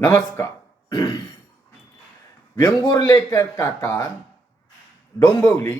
नमस्कार. व्यंगुर्लेकर काका डोंबवली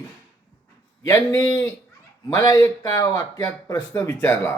यांनी मला एक का वाक्यात प्रश्न विचारला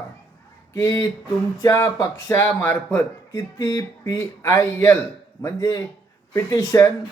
की तुमच्या पक्षामार्फत किती पी आय एल म्हणजे पिटिशन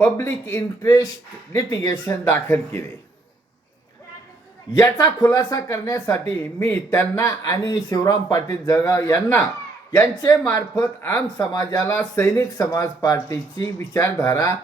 पब्लिक इंटरेस्ट लिटिगेशन दाखल केले? याचा खुलासा करण्यासाठी मी त्यांना आणि शिवराम पाटील जळगाव यांना यांचे मार्फत आम समाजाला सैनिक समाज पार्टीची विचारधारा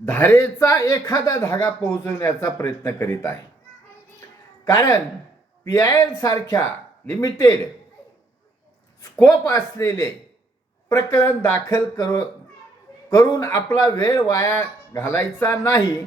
धारेचा एखादा धागा पोहोचवण्याचा प्रयत्न करीत आहे. कारण पी आय एल सारख्या लिमिटेड स्कोप असलेले प्रकरण दाखल करू करून आपला वेळ वाया घालायचा नाही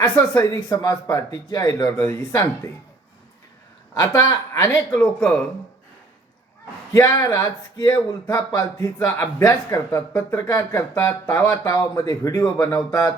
असं सैनिक समाज पार्टीची आयडिओलॉजी सांगते. आता अनेक लोक या राजकीय उलथापालथीचा अभ्यास करतात पत्रकार करतात तावातावामध्ये व्हिडिओ बनवतात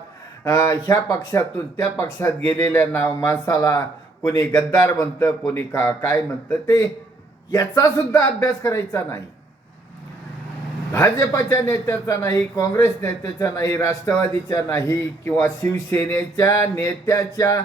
ह्या पक्षातून त्या पक्षात गेलेल्या नाव माणसाला कोणी गद्दार म्हणतं कोणी का काय म्हणतं ते याचा सुद्धा अभ्यास करायचा नाही. भाजपाच्या नेत्याचा नाही काँग्रेस नेत्याचा नाही राष्ट्रवादीच्या नाही किंवा शिवसेनेच्या नेत्याच्या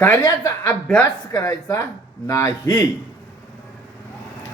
कार्याचा अभ्यास करायचा नाही.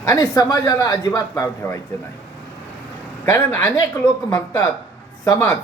आणि समाजाला अजिबात नाव ठेवायचे नाही. कारण अनेक लोक म्हणतात समाज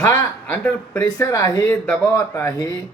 हा अंडर प्रेशर आहे दबावात आहे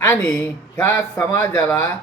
आणि ह्या समाजाला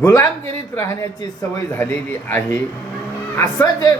गुलामगिरीत राहण्याची सवय झालेली आहे. असं जे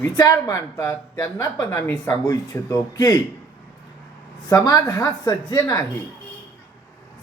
विचार मांडतात त्यांना पण आम्ही सांगू इच्छितो की समाज हा सज्जन आहे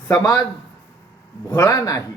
समाज भोळा नाही.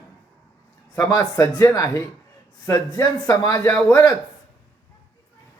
समाज सज्जन आहे. सज्जन समाजावरच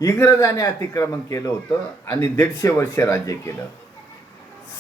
इंग्रजाने अतिक्रमण केलं होतं आणि दीडशे वर्ष राज्य केलं.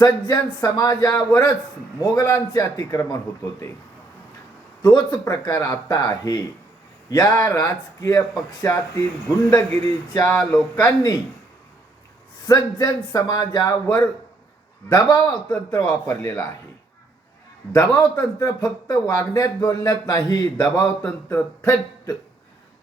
सज्जन समाजावरच मोगलांचे अतिक्रमण होत होते. तोच प्रकार आता आहे. या राजकीय पक्षातील गुंडगिरीच्या लोकांनी सज्जन समाजावर दबाव तंत्र वापरलेलं आहे. दबाव तंत्र फक्त वागण्यात बोलण्यात नाही दबाव तंत्र थट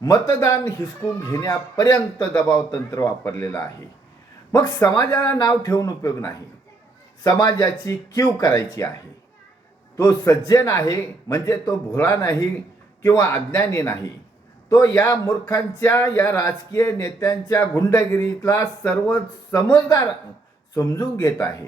मतदान हिसकून घेण्यापर्यंत दबाव तंत्र वापरलेलं आहे. मग समाजाला नाव ठेवून उपयोग नाही. समाजाची क्यू करायची आहे. तो सज्जन आहे म्हणजे तो भोळा नाही किंवा अज्ञानी नाही. तो या मूर्खांच्या या राजकीय नेत्यांच्या गुंडगिरीतला सर्व समजदार समजून घेत आहे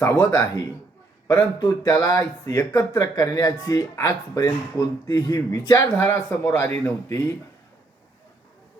सावध आहे. परंतु त्याला एकत्र करण्याची आजपर्यंत कोणतीही विचारधारा समोर आली नव्हती.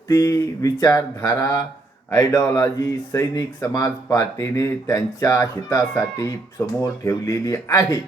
ती विचारधारा आयडिओलॉजी सैनिक समाज पार्टीने त्यांच्या हितासाठी समोर ठेवलेली आहे.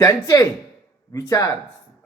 त्यांचे विचार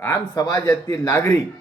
आम समाजातील नागरिक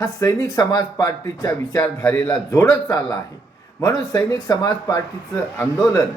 हा सैनिक समाज पार्टीच्या विचारधारेला जोडत चालला आहे. म्हणून सैनिक समाज पार्टीचं आंदोलन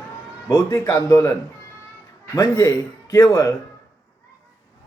भौतिक आंदोलन. म्हणजे केवळ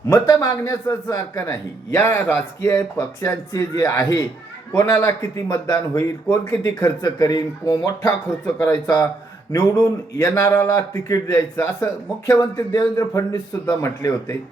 मतं मागण्याचं सारखं नाही. या राजकीय पक्षांचे जे आहे कोणाला किती मतदान होईल कोण किती खर्च करीन को मोठा खर्च करायचा निवडून येणाराला तिकीट द्यायचं असं मुख्यमंत्री देवेंद्र फडणवीस सुद्धा म्हटले होते.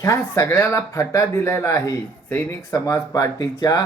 ह्या सगळ्याला फाटा दिलेला आहे. सैनिक समाज पार्टीच्या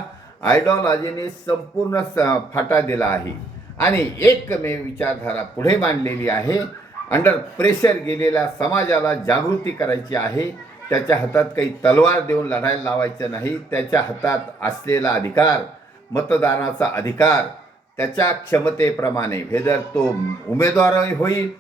आयडॉलॉजीने संपूर्ण स फाटा दिला आहे. आणि एकमेव विचारधारा पुढे मांडलेली आहे. अंडर प्रेशर गेलेल्या समाजाला जागृती करायची आहे. त्याच्या हातात काही तलवार देऊन लढायला लावायचं नाही. त्याच्या हातात असलेला अधिकार मतदानाचा अधिकार त्याच्या क्षमतेप्रमाणे. वेदर तो उमेदवार होईल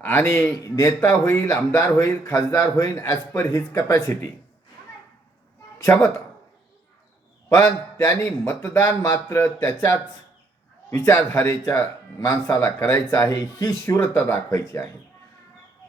आणि नेता होईल आमदार होईल खासदार होईल ॲज पर हिज कपॅसिटी क्षमता. पण त्यांनी मतदान मात्र त्याच्याच विचारधारेच्या माणसाला करायचं आहे ही शूरता दाखवायची आहे.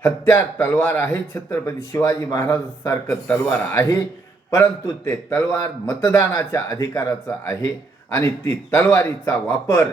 हत्यार तलवार आहे छत्रपती शिवाजी महाराजांसारखं तलवार आहे परंतु ते तलवार मतदानाच्या अधिकाराचं आहे आणि ती तलवारीचा वापर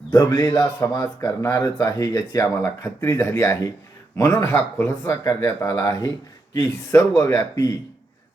दबलेला समाज करणारच आहे याची आम्हाला खात्री झाली आहे. म्हणून हा खुलासा करण्यात आला आहे की सर्वव्यापी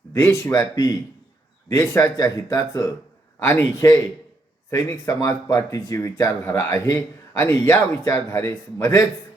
देशव्यापी देशाच्या हिताचं आणि हे सैनिक समाज पार्टीची विचारधारा आहे आणि या विचारधारेमध्येच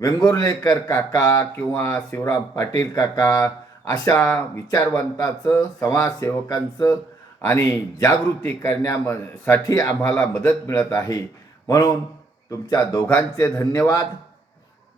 वेंगुर्लेकर काका किंवा शिवराम पाटील काका अशा विचारवंताचं समाजसेवकांचं आणि जागृती करण्यासाठी आम्हाला मदत मिळत आहे. म्हणून तुमच्या दोघांचे धन्यवाद.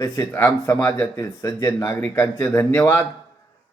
तसेच आम समाजातील सज्जन नागरिकांचे धन्यवाद.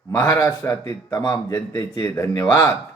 महाराष्ट्रातील तमाम जनतेचे धन्यवाद.